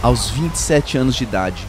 Aos 27 anos de idade,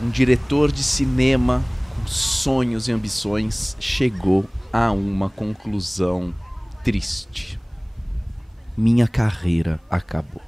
um diretor de cinema com sonhos e ambições chegou a uma conclusão triste. Minha carreira acabou.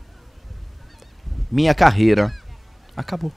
Minha carreira acabou.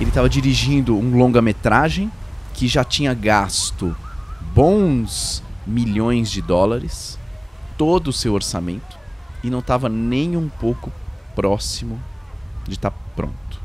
Ele estava dirigindo um longa-metragem que já tinha gasto bons milhões de dólares, todo o seu orçamento, e não estava nem um pouco próximo de estar tá pronto.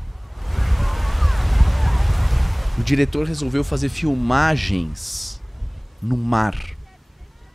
O diretor resolveu fazer filmagens no mar.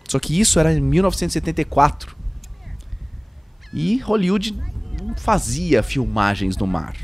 Só que isso era em 1974. E Hollywood não fazia filmagens no mar.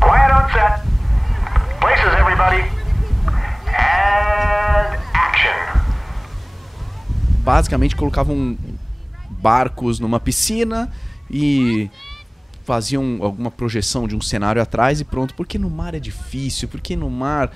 Quiet on set. Places everybody. Basicamente colocavam barcos numa piscina e faziam alguma projeção de um cenário atrás e pronto. Porque no mar é difícil, porque no mar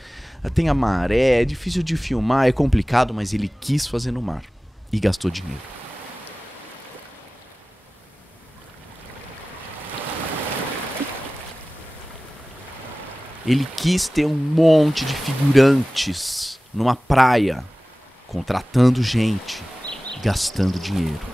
tem a maré, é difícil de filmar, é complicado, mas ele quis fazer no mar e gastou dinheiro. Ele quis ter um monte de figurantes numa praia, contratando gente, gastando dinheiro.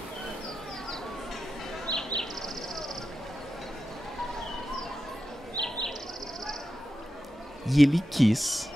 E ele quis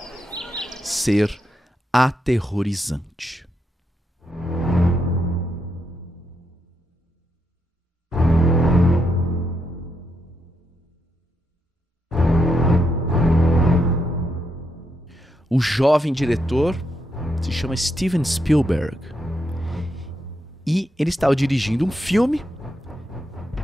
ser aterrorizante. O jovem diretor se chama Steven Spielberg. E ele estava dirigindo um filme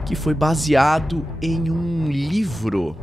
que foi baseado em um livro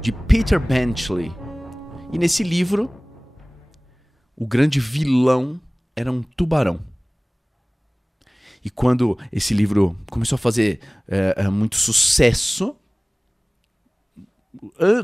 de Peter Benchley. E nesse livro, o grande vilão era um tubarão. E quando esse livro começou a fazer é, muito sucesso,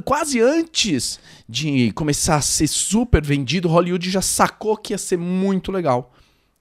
quase antes de começar a ser super vendido, Hollywood já sacou que ia ser muito legal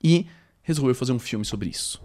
e resolveu fazer um filme sobre isso.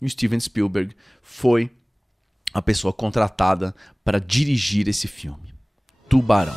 E o Steven Spielberg foi a pessoa contratada para dirigir esse filme. Tubarão.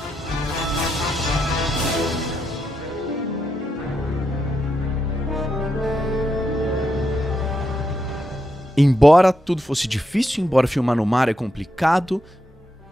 Embora tudo fosse difícil, embora filmar no mar é complicado,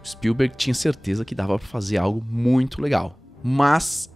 Spielberg tinha certeza que dava para fazer algo muito legal. Mas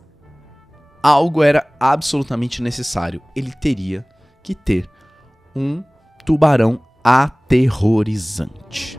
algo era absolutamente necessário. Ele teria que ter um tubarão aterrorizante.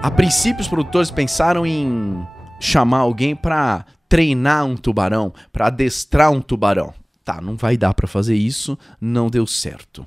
A princípio, os produtores pensaram em chamar alguém para treinar um tubarão, para adestrar um tubarão. Tá, não vai dar para fazer isso, não deu certo.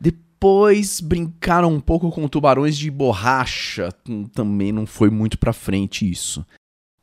Depois brincaram um pouco com tubarões de borracha, também não foi muito para frente isso.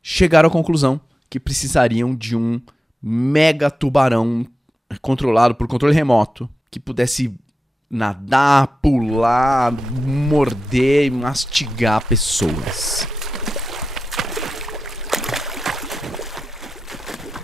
Chegaram à conclusão que precisariam de um mega tubarão controlado por controle remoto que pudesse nadar, pular, morder e mastigar pessoas.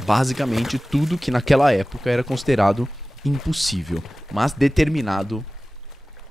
Basicamente tudo que naquela época era considerado impossível, mas determinado,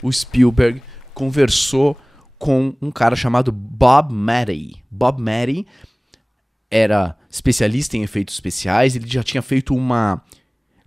o Spielberg conversou com um cara chamado Bob Matty. Bob Matty era especialista em efeitos especiais, ele já tinha feito uma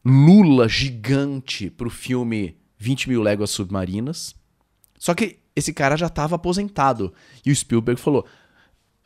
lula gigante pro filme 20 mil léguas submarinas. Só que esse cara já estava aposentado. E o Spielberg falou: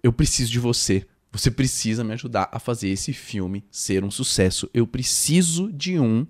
Eu preciso de você. Você precisa me ajudar a fazer esse filme ser um sucesso. Eu preciso de um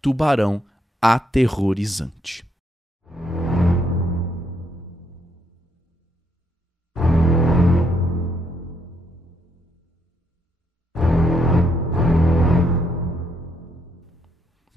tubarão aterrorizante.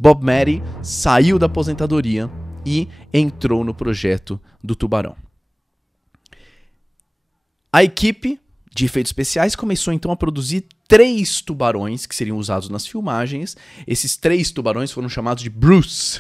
Bob Matty saiu da aposentadoria e entrou no projeto do Tubarão. A equipe de efeitos especiais começou então a produzir três tubarões que seriam usados nas filmagens. Esses três tubarões foram chamados de Bruce.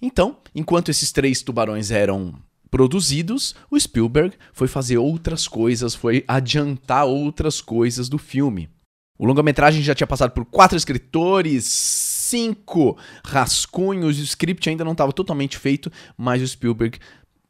Então, enquanto esses três tubarões eram produzidos, o Spielberg foi fazer outras coisas, foi adiantar outras coisas do filme. O longa-metragem já tinha passado por quatro escritores, cinco rascunhos, o script ainda não estava totalmente feito, mas o Spielberg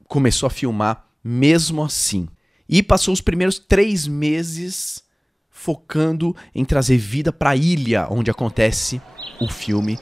começou a filmar mesmo assim. E passou os primeiros três meses focando em trazer vida para a ilha onde acontece o filme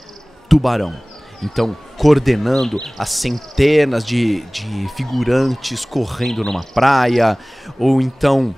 Tubarão. Então, coordenando as centenas de, de figurantes correndo numa praia, ou então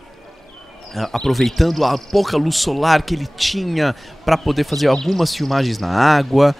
aproveitando a pouca luz solar que ele tinha para poder fazer algumas filmagens na água.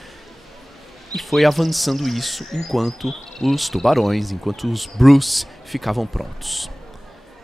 E foi avançando isso enquanto os tubarões, enquanto os Bruce ficavam prontos.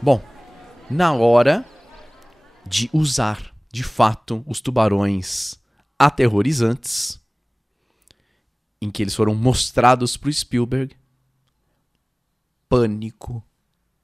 Bom, na hora de usar de fato os tubarões aterrorizantes, em que eles foram mostrados para o Spielberg, pânico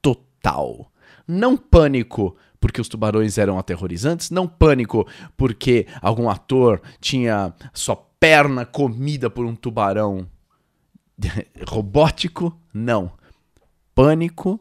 total. Não pânico porque os tubarões eram aterrorizantes, não pânico porque algum ator tinha sua perna comida por um tubarão robótico, não. Pânico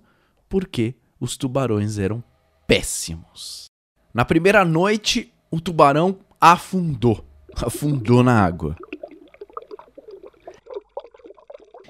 porque os tubarões eram péssimos. Na primeira noite, o tubarão afundou, afundou na água.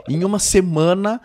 Em uma semana,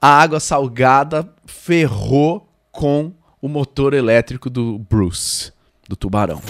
a água salgada ferrou com o motor elétrico do Bruce, do tubarão.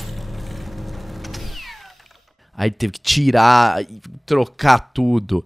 Aí teve que tirar, trocar tudo.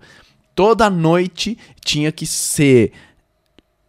Toda noite tinha que ser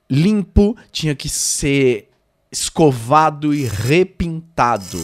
limpo, tinha que ser escovado e repintado.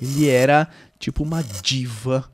Ele era tipo uma diva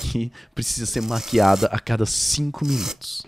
que precisa ser maquiada a cada cinco minutos.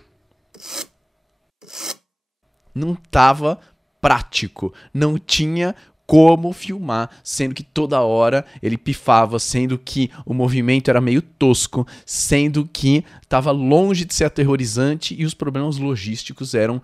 Não tava prático, não tinha como filmar, sendo que toda hora ele pifava, sendo que o movimento era meio tosco, sendo que estava longe de ser aterrorizante e os problemas logísticos eram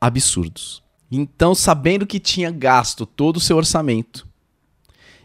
absurdos. Então, sabendo que tinha gasto todo o seu orçamento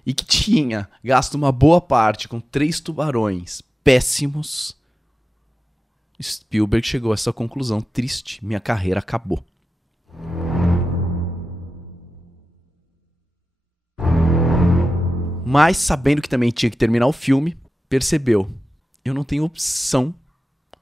e que tinha gasto uma boa parte com três tubarões péssimos, Spielberg chegou a essa conclusão triste: minha carreira acabou. Mas sabendo que também tinha que terminar o filme, percebeu: eu não tenho opção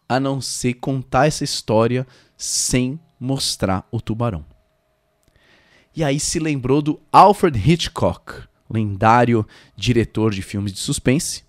a não ser contar essa história sem mostrar o tubarão. E aí se lembrou do Alfred Hitchcock, lendário diretor de filmes de suspense.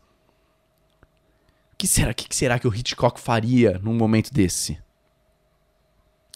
O que será, que será que o Hitchcock faria num momento desse?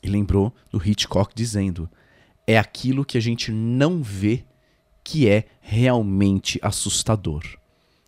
E lembrou do Hitchcock dizendo: é aquilo que a gente não vê que é realmente assustador.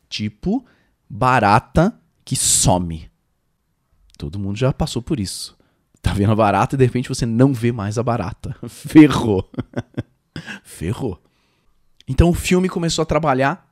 Tipo, barata que some. Todo mundo já passou por isso. Tá vendo a barata e de repente você não vê mais a barata. Ferrou. Ferrou. Então o filme começou a trabalhar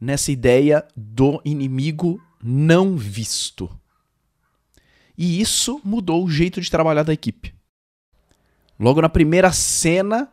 nessa ideia do inimigo não visto. E isso mudou o jeito de trabalhar da equipe. Logo na primeira cena,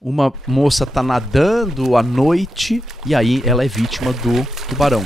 uma moça tá nadando à noite e aí ela é vítima do tubarão.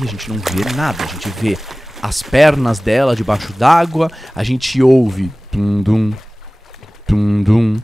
E a gente não vê nada, a gente vê as pernas dela debaixo d'água, a gente ouve tum dum tum dum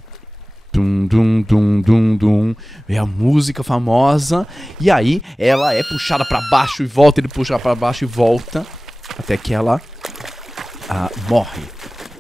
dum dum dum dum dum é a música famosa e aí ela é puxada para baixo e volta, ele puxa para baixo e volta até que ela ah, morre.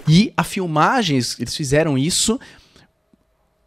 E a filmagens, eles fizeram isso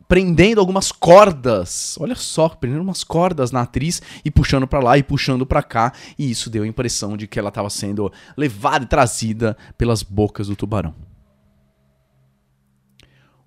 prendendo algumas cordas. Olha só, prendendo umas cordas na atriz e puxando para lá e puxando para cá, e isso deu a impressão de que ela estava sendo levada e trazida pelas bocas do tubarão.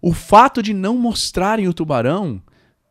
O fato de não mostrarem o tubarão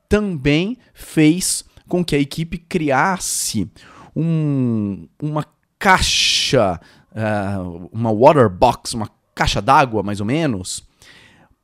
também fez com que a equipe criasse um, uma caixa, uh, uma water box, uma caixa d'água mais ou menos,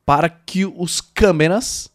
para que os câmeras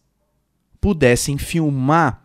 pudessem filmar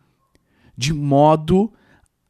de modo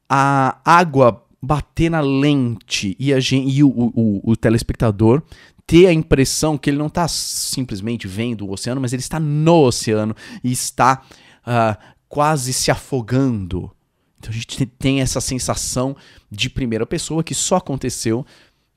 a água bater na lente e, a gente, e o, o, o telespectador ter a impressão que ele não está simplesmente vendo o oceano, mas ele está no oceano e está uh, quase se afogando. Então a gente tem essa sensação de primeira pessoa que só aconteceu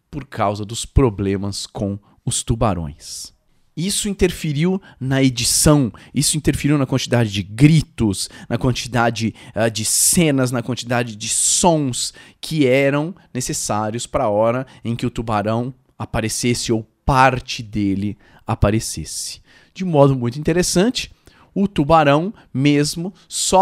por causa dos problemas com os tubarões. Isso interferiu na edição, isso interferiu na quantidade de gritos, na quantidade uh, de cenas, na quantidade de sons que eram necessários para a hora em que o tubarão aparecesse ou parte dele aparecesse. De modo muito interessante, o tubarão mesmo só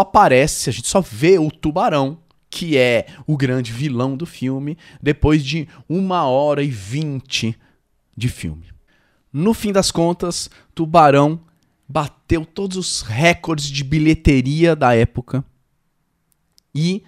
aparece, a gente só vê o tubarão, que é o grande vilão do filme, depois de uma hora e vinte de filme. No fim das contas, Tubarão bateu todos os recordes de bilheteria da época e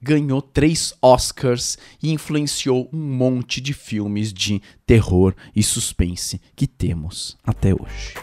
ganhou três Oscars e influenciou um monte de filmes de terror e suspense que temos até hoje.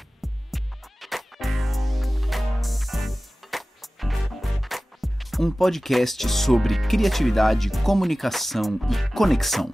Um podcast sobre criatividade, comunicação e conexão.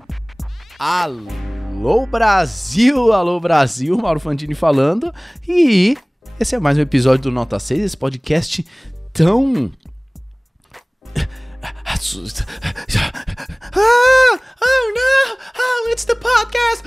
Alô Brasil, alô Brasil, Mauro Fantini falando. E esse é mais um episódio do Nota 6, esse podcast tão ah, oh no, oh, it's the podcast.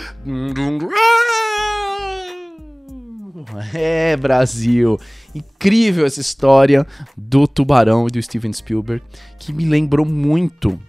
É, Brasil. Incrível essa história do Tubarão e do Steven Spielberg, que me lembrou muito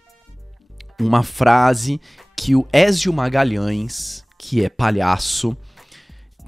uma frase que o Ezio Magalhães, que é palhaço,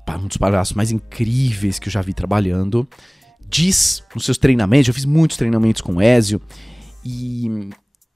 um dos palhaços mais incríveis que eu já vi trabalhando, diz nos seus treinamentos, eu fiz muitos treinamentos com o Ezio, e,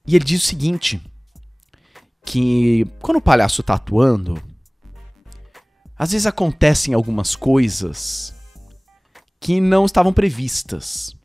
e ele diz o seguinte: que quando o palhaço tá atuando, às vezes acontecem algumas coisas que não estavam previstas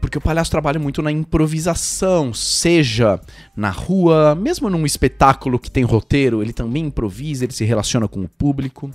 porque o palhaço trabalha muito na improvisação, seja na rua, mesmo num espetáculo que tem roteiro, ele também improvisa, ele se relaciona com o público,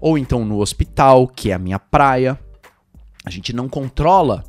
ou então no hospital, que é a minha praia. A gente não controla,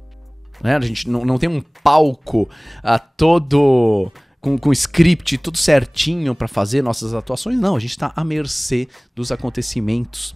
né? A gente não, não tem um palco a todo com, com script tudo certinho para fazer nossas atuações, não, a gente está à mercê dos acontecimentos.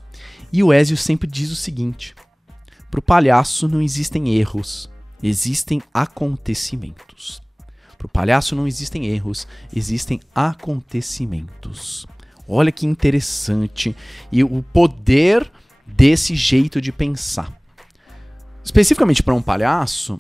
E o Ezio sempre diz o seguinte: pro palhaço não existem erros, existem acontecimentos. Para o palhaço não existem erros, existem acontecimentos. Olha que interessante e o poder desse jeito de pensar. Especificamente para um palhaço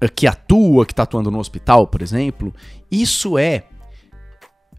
eh, que atua, que está atuando no hospital, por exemplo, isso é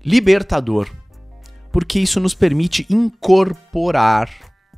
libertador, porque isso nos permite incorporar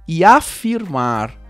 e afirmar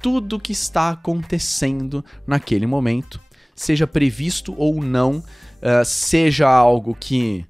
tudo que está acontecendo naquele momento, seja previsto ou não, uh, seja algo que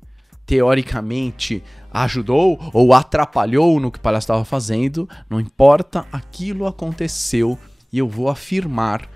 teoricamente ajudou ou atrapalhou no que o palhaço estava fazendo, não importa, aquilo aconteceu e eu vou afirmar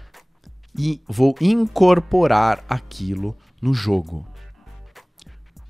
e vou incorporar aquilo no jogo.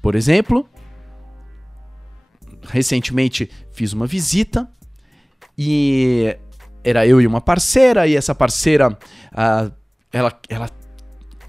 Por exemplo, recentemente fiz uma visita e era eu e uma parceira, e essa parceira, uh, ela, ela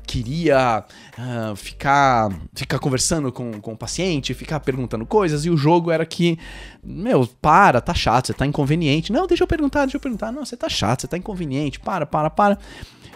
queria uh, ficar, ficar conversando com, com o paciente, ficar perguntando coisas, e o jogo era que, meu, para, tá chato, você tá inconveniente. Não, deixa eu perguntar, deixa eu perguntar. Não, você tá chato, você tá inconveniente, para, para, para.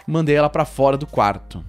Mandei ela para fora do quarto.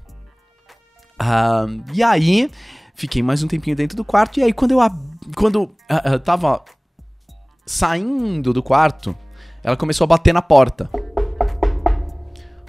Uh, e aí, fiquei mais um tempinho dentro do quarto, e aí quando eu, quando uh, tava saindo do quarto, ela começou a bater na porta.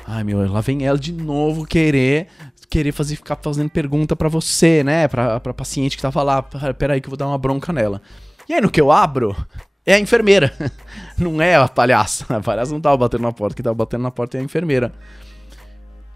Ai, meu, lá vem ela de novo querer querer fazer ficar fazendo pergunta para você, né? Pra, pra paciente que tava lá. Peraí que eu vou dar uma bronca nela. E aí, no que eu abro, é a enfermeira. Não é a palhaça. A palhaça não tava batendo na porta, que tava batendo na porta é a enfermeira.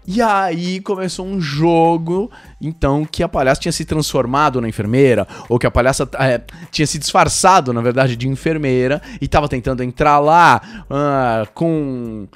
E aí começou um jogo, então, que a palhaça tinha se transformado na enfermeira, ou que a palhaça é, tinha se disfarçado, na verdade, de enfermeira, e tava tentando entrar lá uh, com.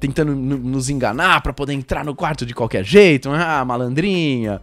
tentando nos enganar para poder entrar no quarto de qualquer jeito, ah, malandrinha.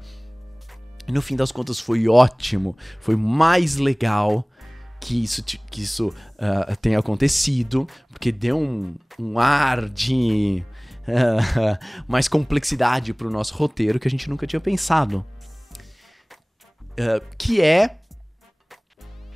E no fim das contas foi ótimo, foi mais legal que isso, que isso uh, tenha acontecido, porque deu um, um ar de mais complexidade para o nosso roteiro que a gente nunca tinha pensado. Uh, que é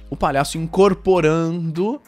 o palhaço incorporando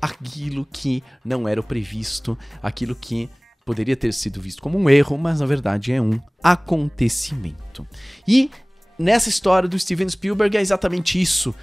aquilo que não era o previsto, aquilo que poderia ter sido visto como um erro, mas na verdade é um acontecimento. E nessa história do Steven Spielberg é exatamente isso.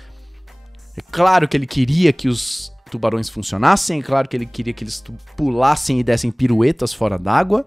É claro que ele queria que os tubarões funcionassem, é claro que ele queria que eles pulassem e dessem piruetas fora d'água,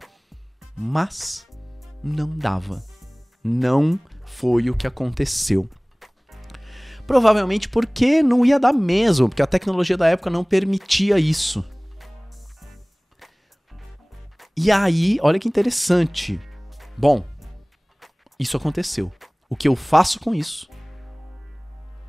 mas não dava. Não foi o que aconteceu. Provavelmente porque não ia dar mesmo, porque a tecnologia da época não permitia isso. E aí, olha que interessante. Bom, isso aconteceu. O que eu faço com isso?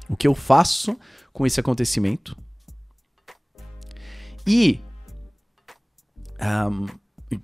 O que eu faço com esse acontecimento? E. Um,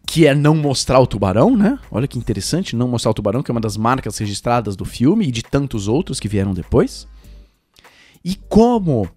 que é não mostrar o tubarão, né? Olha que interessante, não mostrar o tubarão, que é uma das marcas registradas do filme e de tantos outros que vieram depois. E como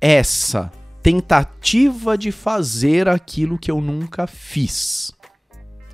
essa tentativa de fazer aquilo que eu nunca fiz.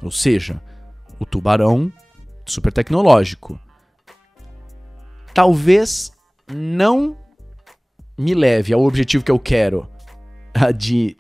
Ou seja, o tubarão super tecnológico. Talvez não me leve ao objetivo que eu quero de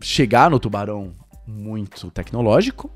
chegar no tubarão muito tecnológico,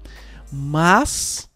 mas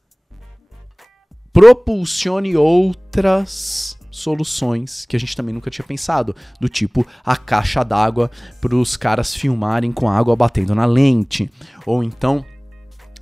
propulsione outras soluções que a gente também nunca tinha pensado, do tipo a caixa d'água para os caras filmarem com a água batendo na lente, ou então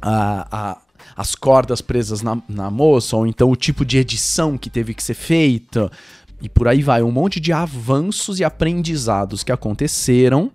a, a, as cordas presas na, na moça, ou então o tipo de edição que teve que ser feita, e por aí vai, um monte de avanços e aprendizados que aconteceram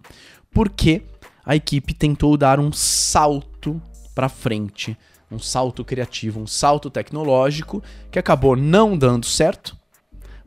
porque a equipe tentou dar um salto para frente, um salto criativo, um salto tecnológico que acabou não dando certo,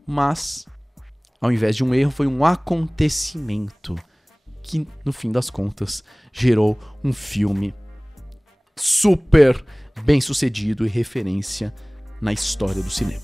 mas ao invés de um erro foi um acontecimento que no fim das contas gerou um filme super bem sucedido e referência na história do cinema.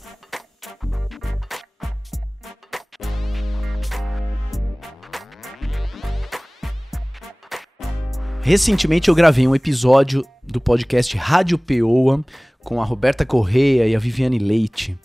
Recentemente eu gravei um episódio do podcast Rádio Peoa com a Roberta Correia e a Viviane Leite.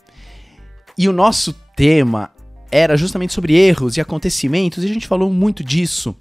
E o nosso tema era justamente sobre erros e acontecimentos, e a gente falou muito disso.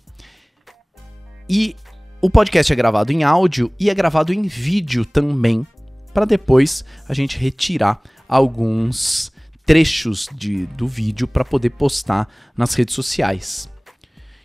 E o podcast é gravado em áudio e é gravado em vídeo também, para depois a gente retirar alguns trechos de, do vídeo para poder postar nas redes sociais.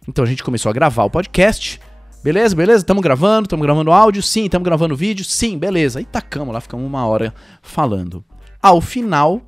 Então a gente começou a gravar o podcast Beleza, beleza? Estamos gravando, estamos gravando áudio? Sim. Estamos gravando vídeo? Sim, beleza. Aí tacamos lá, ficamos uma hora falando. Ao final,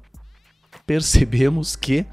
percebemos que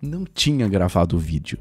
não tinha gravado o vídeo.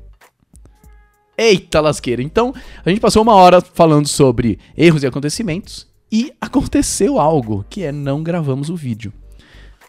Eita lasqueira! Então, a gente passou uma hora falando sobre erros e acontecimentos e aconteceu algo, que é não gravamos o vídeo.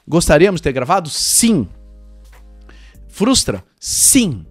Gostaríamos de ter gravado? Sim. Frustra? Sim.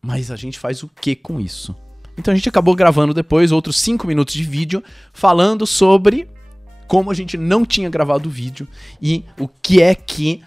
Mas a gente faz o que com isso? Então a gente acabou gravando depois outros 5 minutos de vídeo falando sobre como a gente não tinha gravado o vídeo e o que é que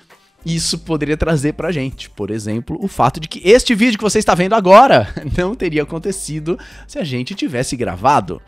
isso poderia trazer pra gente. Por exemplo, o fato de que este vídeo que você está vendo agora não teria acontecido se a gente tivesse gravado.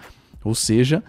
Ou seja,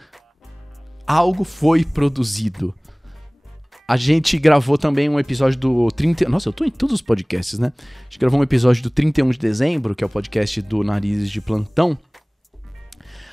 algo foi produzido. A gente gravou também um episódio do 30. Nossa, eu tô em todos os podcasts, né? A gente gravou um episódio do 31 de dezembro, que é o podcast do Narizes de Plantão,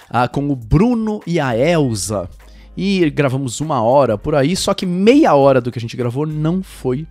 ah, com o Bruno e a Elsa. E gravamos uma hora por aí, só que meia hora do que a gente gravou não foi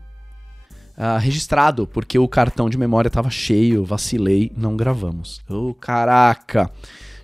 ah, registrado, porque o cartão de memória tava cheio, vacilei, não gravamos. Ô, oh, caraca!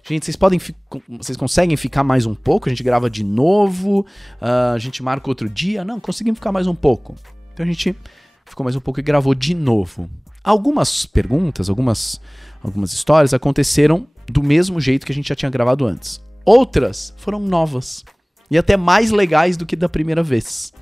Gente, vocês podem. Vocês conseguem ficar mais um pouco? A gente grava de novo. Uh, a gente marca outro dia. Não, conseguimos ficar mais um pouco. Então a gente ficou mais um pouco e gravou de novo. Algumas perguntas, algumas, algumas histórias aconteceram do mesmo jeito que a gente já tinha gravado antes. Outras foram novas. E até mais legais do que da primeira vez.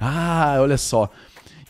Ah, olha só.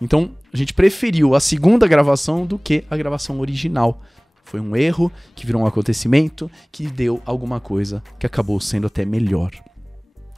Então a gente preferiu a segunda gravação do que a gravação original. Foi um erro que virou um acontecimento que deu alguma coisa que acabou sendo até melhor.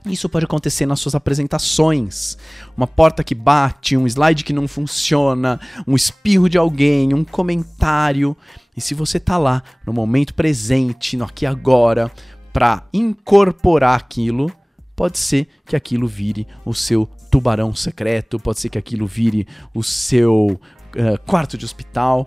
Isso pode acontecer nas suas apresentações. Uma porta que bate, um slide que não funciona, um espirro de alguém, um comentário. E se você tá lá no momento presente, no aqui e agora, para incorporar aquilo, pode ser que aquilo vire o seu tubarão secreto, pode ser que aquilo vire o seu uh, quarto de hospital.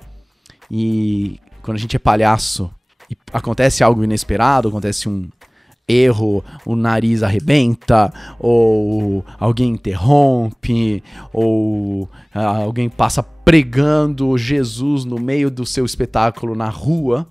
E quando a gente é palhaço e acontece algo inesperado, acontece um erro, o nariz arrebenta, ou alguém interrompe, ou ah, alguém passa pregando Jesus no meio do seu espetáculo na rua.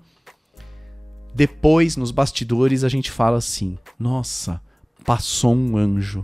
Depois, nos bastidores, a gente fala assim: nossa, passou um anjo.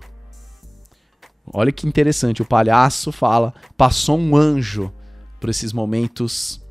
Olha que interessante, o palhaço fala, passou um anjo por esses momentos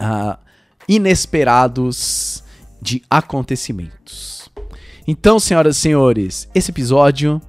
uh, inesperados de acontecimentos. Então, senhoras e senhores, esse episódio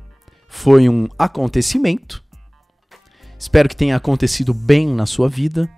foi um acontecimento. Espero que tenha acontecido bem na sua vida.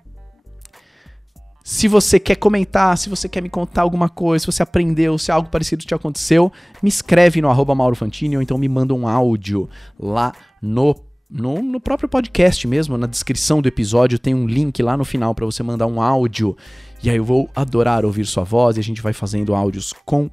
Se você quer comentar, se você quer me contar alguma coisa, se você aprendeu, se algo parecido te aconteceu, me escreve no arroba Mauro Fantini ou então me manda um áudio lá no, no, no próprio podcast mesmo, na descrição do episódio tem um link lá no final para você mandar um áudio. E aí eu vou adorar ouvir sua voz e a gente vai fazendo áudios com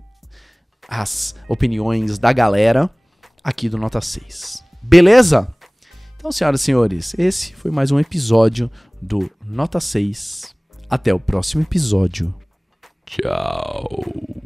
as opiniões da galera aqui do Nota 6. Beleza? Então, senhoras e senhores, esse foi mais um episódio do Nota 6 até o próximo episódio. Tchau.